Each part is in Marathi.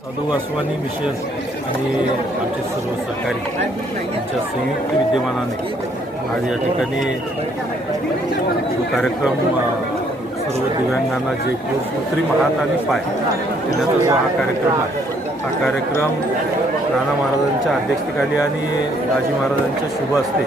साधू वासवानी मिशन आणि आमचे सर्व सहकारी यांच्या संयुक्त विद्यमानाने आज या ठिकाणी जो कार्यक्रम सर्व दिव्यांगांना जे कृत्रिम हात आणि पाय देण्याचा जो हा कार्यक्रम आहे हा कार्यक्रम राणा महाराजांच्या अध्यक्षतेखाली आणि राजी महाराजांच्या शुभ हस्ते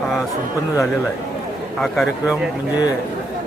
हा संपन्न झालेला आहे. हा कार्यक्रम म्हणजे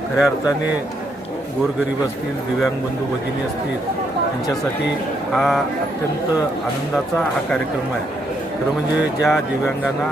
खऱ्या अर्थाने गोरगरीब असतील दिव्यांग बंधू भगिनी असतील यांच्यासाठी हा अत्यंत आनंदाचा हा कार्यक्रम आहे. खरं म्हणजे ज्या दिव्यांगांना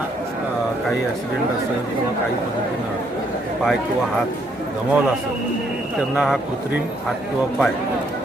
काही ॲक्सिडेंट असेल किंवा काही पद्धतीनं पाय किंवा हात गमावला असेल त्यांना हा कृत्रिम हात किंवा पाय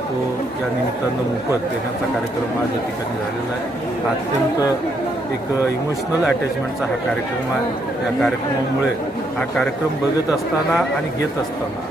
तो या निमित्तानं मोफत देण्याचा कार्यक्रम आज या ठिकाणी झालेला आहे. अत्यंत एक इमोशनल अटॅचमेंटचा हा कार्यक्रम आहे. या कार्यक्रमामुळे हा कार्यक्रम बघत असताना आणि घेत असताना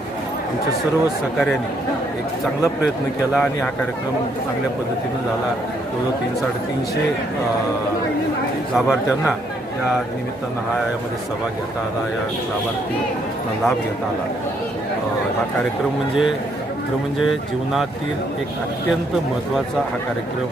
आमच्या सर्व सहकार्यांनी चांगला प्रयत्न केला आणि हा कार्यक्रम चांगल्या पद्धतीनं झाला. जवळजवळ तीन साडेतीनशे लाभार्थ्यांना या निमित्तानं हा यामध्ये सहभाग घेता आला या लाभार्थींना लाभ घेता आला. हा कार्यक्रम म्हणजे खरं म्हणजे जीवनातील एक अत्यंत महत्त्वाचा हा कार्यक्रम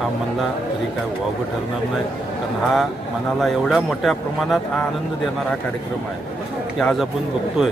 हा मनला तरी काय वावगं ठरणार नाही. कारण हा मनाला एवढ्या मोठ्या प्रमाणात हा आनंद देणारा हा कार्यक्रम आहे की आज आपण बघतोय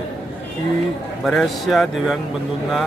की बऱ्याचशा दिव्यांग बंधूंना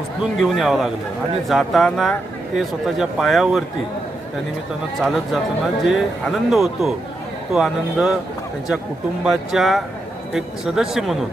उचलून घेऊन यावं लागलं. आणि जाताना ते स्वतःच्या पायावरती त्या निमित्तानं चालत जाताना जे आनंद होतो तो आनंद त्यांच्या कुटुंबाच्या एक सदस्य म्हणून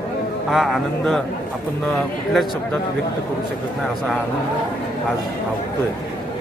हा आनंद आपण कुठल्याच शब्दात व्यक्त करू शकत नाही असा हा आनंद आज हा होतोय.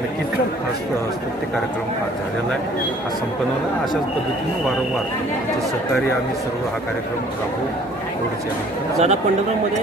नक्कीच. हा स्त- स्तुत्य कार्यक्रम आज झालेला आहे. हा संपन्न होणार. अशाच पद्धतीनं वारंवार आमचे सहकारी आम्ही सर्व हा कार्यक्रम राबवू. एवढीच निमित्तानं दादा पंढरपूरमध्ये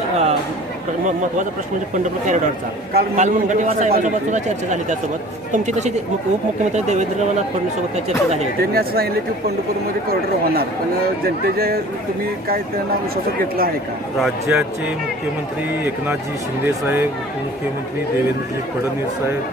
महत्त्वाचा प्रश्न म्हणजे पंढरपूर कॉरिडॉरचा काल मुनगंटीवार साहेबांसोबत सुद्धा चर्चा झाली त्यासोबत. तुमची तशी उपमुख्यमंत्री देवेंद्रनाथ फडणवीसोबत काय चर्चा झाली त्यांनी असं सांगितलं की पंढरपूरमध्ये कॉरिडॉर होणार. पण जनतेच्या तुम्ही काय त्यांना विश्वासात घेतला आहे का? राज्याचे मुख्यमंत्री एकनाथजी शिंदे साहेब उपमुख्यमंत्री देवेंद्रजी फडणवीस साहेब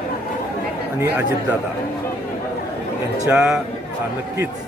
आणि अजितदादा यांच्या नक्कीच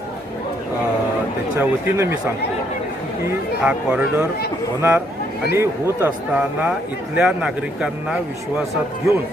त्याच्या वतीनं मी सांगतो की हा कॉरिडॉर होणार आणि होत असताना इथल्या नागरिकांना विश्वासात घेऊन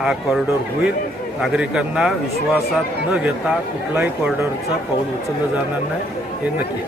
हा कॉरिडॉर होईल. नागरिकांना विश्वासात न घेता कुठलाही कॉरिडॉरचा पाऊल उचललं जाणार नाही हे नक्की.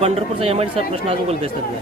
पंढरपूरचा एम आय प्रश्न अजून बोलत असतात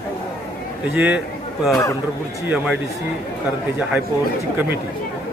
त्याचे प पंढरपूरची एम आय डी सी कारण त्याची हाय पॉवरची कमिटी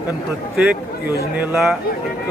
कारण प्रत्येक योजनेला एक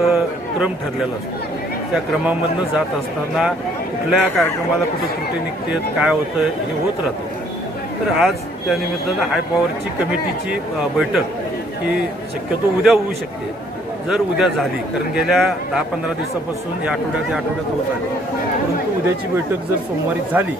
क्रम ठरलेला असतो. त्या क्रमामधनं जात असताना कुठल्या कार्यक्रमाला कुठं त्रुटी निघतेत काय होतं हे होत राहतं. तर आज त्या निमित्तानं हाय पॉवरची कमिटीची बैठक ही शक्यतो उद्या होऊ शकते. जर उद्या झाली कारण गेल्या दहा पंधरा दिवसापासून या आठवड्यात या आठवड्यात होत आली. परंतु उद्याची बैठक जर सोमवारी झाली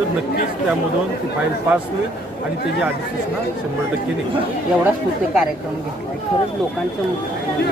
तर नक्कीच त्यामधून ती फाईल पास होईल आणि त्याची अधिसूचना शंभर टक्के निघेल. एवढा स्तुत्य कार्यक्रम घेतलाय. खरंच लोकांचं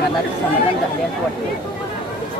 मनात समाधान झाले असं वाटतं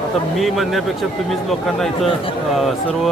आता मी म्हणण्यापेक्षा तुम्हीच लोकांना इथं सर्व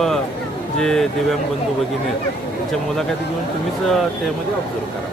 जे दिव्यांग बंधू भगिनी आहेत त्यांच्या मुलाखती घेऊन तुम्हीच त्यामध्ये ऑब्झर्व करा.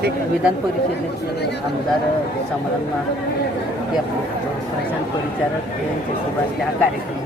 ठीक. विधान परिषदेचे आमदार समाधान ते आपले प्रशांत परिचारक यांच्या शुभास्ते हा कार्यक्रम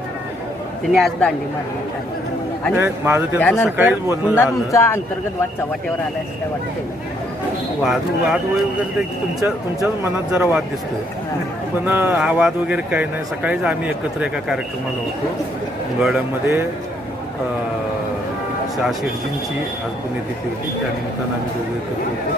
त्यांनी आज दांडी मारली. आणि माझं त्यांचं त्यानंतर सकाळीच बोलणं पुन्हा झालं. तुमचा अंतर्गत वाद चव्हाट्यावर आला असं काय वाटतंय? वाद वाद वगैरे ते तुमच्या तुमच्याच मनात जरा वाद दिसतोय. पण अ, हा वाद वगैरे काही नाही. सकाळीच आम्ही एकत्र एका कार्यक्रमाला होतो. मंगळमध्ये शाह शेटजींची आज पुण्यतिथी होती. त्यानिमित्तानं आम्ही दोघे एकत्र होतो.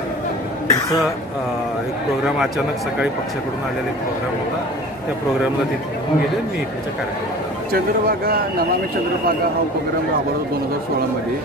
त्यांचं अ, एक प्रोग्राम अचानक सकाळी पक्षाकडून आलेला एक प्रोग्राम होता. त्या प्रोग्रामला तिथे गेले मी इकडच्या कार्यक्रमाला चंद्रभागा नमामि चंद्रभागा हा उपक्रम राबवला दोन हजार सोळामध्ये.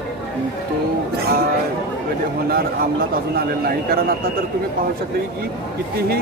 तो कधी होणार अंमलात अजून आलेला नाही. कारण आता तर तुम्ही पाहू शकता की कितीही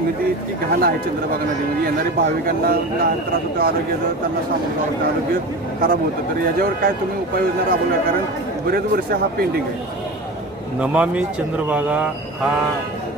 नदी इतकी घाण आहे चंद्रभागा नदीमध्ये येणारे भाविकांना लहान त्रास होतो आरोग्याचं त्यांना सामोरं लागतं आरोग्य खराब होतं. तर याच्यावर काय तुम्ही उपाययोजना राबवल्या? कारण बरेच वर्ष हा पेंडिंग आहे. नमामी चंद्रभागा हा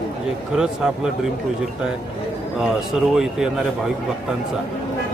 म्हणजे खरंच हा आपला ड्रीम प्रोजेक्ट आहे. सर्व इथे येणाऱ्या भाविक भक्तांचा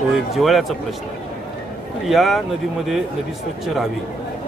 तो एक जिव्हाळ्याचा प्रश्न आहे. या नदीमध्ये नदी स्वच्छ राहावी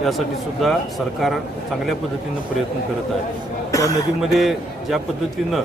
यासाठी सुद्धा सरकार चांगल्या पद्धतीनं प्रयत्न करत आहे. त्या नदीमध्ये ज्या पद्धतीनं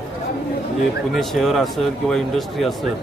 जे पुणे शहर असेल किंवा इंडस्ट्री असेल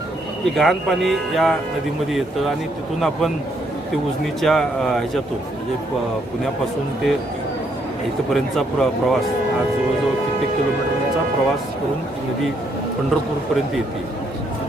ते घाण पाणी या नदीमध्ये येतं आणि तिथून आपण ते उजनीच्या ह्याच्यातून म्हणजे प- पुण्यापासून ते इथपर्यंतचा प्र प्रवास हा जवळजवळ कित्येक किलोमीटरचा प्रवास करून नदी पंढरपूरपर्यंत येते.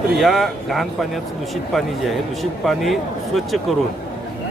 तर या घाण पाण्याचं दूषित पाणी जे आहे दूषित पाणी स्वच्छ करून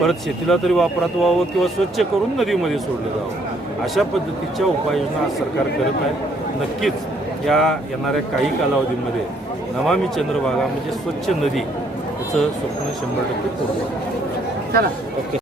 परत शेतीला तरी वापरात व्हावं किंवा स्वच्छ करून नदीमध्ये सोडलं जावं अशा पद्धतीच्या उपाययोजना आज सरकार करत आहे. नक्कीच या येणाऱ्या काही कालावधीमध्ये नमामी चंद्रभागा म्हणजे स्वच्छ नदी याचं स्वप्न शंभर टक्के पूर्ण. चला. ओके.